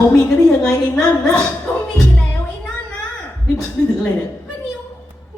เขามีก็ได้ยังไงไอ้นั่นนะก็มีแล้วไอ้นั่นน่ะนี่นึกถึงอะไรเนี่ยก็นิ้ว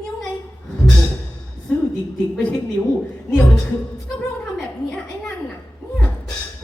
นิ้วไง ซื่อจริงๆ ไม่ใช่นิ้ว เนี่ยมันคือก็พระองค์ทำแบบเนี้ยไอ้นั่นน่ะ เนี่ย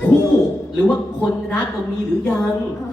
คู่ หรือว่าคนรักเรามีหรือยังเออ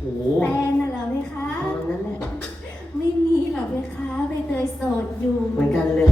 โอ้โหแฟนน่ะเหรอเพคะตอนนั้นแหละ ไม่มีเหรอเพคะใบเตยโสดอยู่เหมือนกันเลย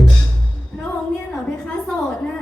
พระองค์เนี่ยเหรอเพคะโสดน่ะ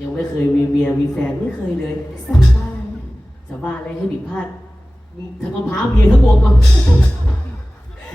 ยังไม่เคยมีเมียมีแฟนไม่เคยเลย สาบานสา บานอะไรให้ผิดพลาดทั้งมะพร้าวเมียทั้งวงเอา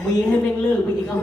มีให้แม่งเลิกไปอีกเอา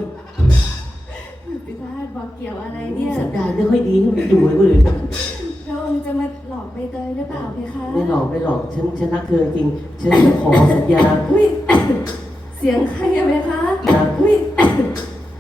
พิพาทบอกเกี่ยวอะไรเนี่ยสันดานไม่ค่อยดีให้มันอยู่เลยก็เลยพระองค์จะมาหลอกใบเตยหรือเปล่าเพคะไม่หลอกไม่หลอกฉันฉันรักเธอจริงฉันจะขอสัญญาอุ้ยเสียงใครอะเพคะครับอุ้ย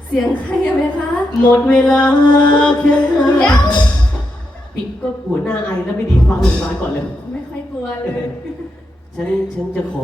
เสียงใครอะเพคะหมดเวลาแค่ไหนเดี๋ยวปิดก็หัวหน้าไอแล้วไม่ดีฟังลงมาก่อนเลยไม่ รัวเลย ฉันฉันจะขอ